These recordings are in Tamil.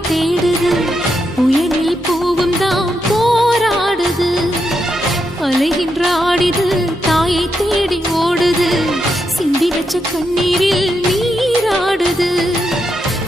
தேடுது. புயலில் பூவும் தாம் போராடுது. அலைகின்ற ஆடிது தாயை தேடி ஓடுது. சிந்தி வச்ச கண்ணீரில் நீராடுது.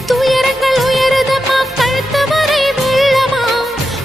துயரங்கள் உயருதம்மா கழுத்து வரை வெள்ளமா?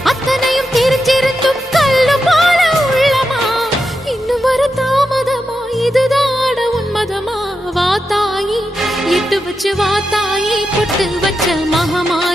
அத்தனையும் தெரிஞ்சிருந்தும் கல்லு போல உள்ளமா? இன்னும் வர தாமதமா? இதுதான உன்மதமா வா தாயி எட்டு வச்சு வா தாயி பொட்டு வச்ச மகமா?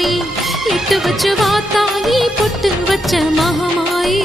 எட்டு வச்சு வாத்தாயி பொட்டு வச்ச மகமாயி.